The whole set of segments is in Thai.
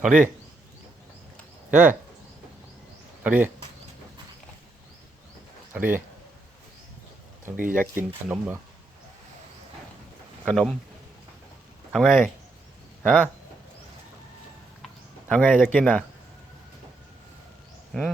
เอาดิเฮ้ยเอาดิเอาดิทองดีอยากกินขนมเหรอ ขนม ทำไง ฮะ ทำไงอยากกินอะหืม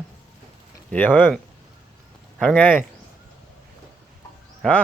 อย่าเพิ่งทำไง ฮะ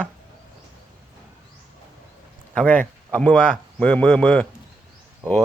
ทำไง เอามือมา มือมือมือ โอ้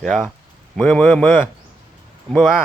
เดี๋ยวมือมือมือมือมา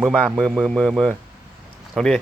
มือมา มือมือมือมือทองดี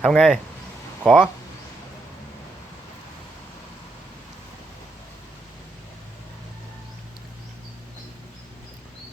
ทำไง ขอ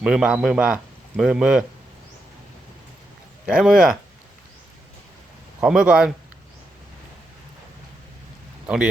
มือมา มือมา มือมือไหนมืออะขอมือก่อนต้องดี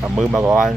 เอามือมาก่อน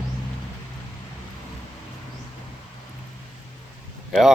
เดี๋ยว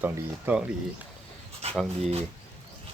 ต้องดีต้องดีต้องดี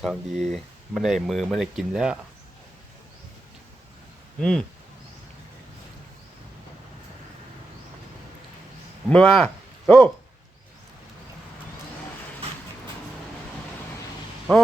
ต้องดีไม่ได้มือไม่ได้กินแล้ว อืมมือมาโอ้ โอ้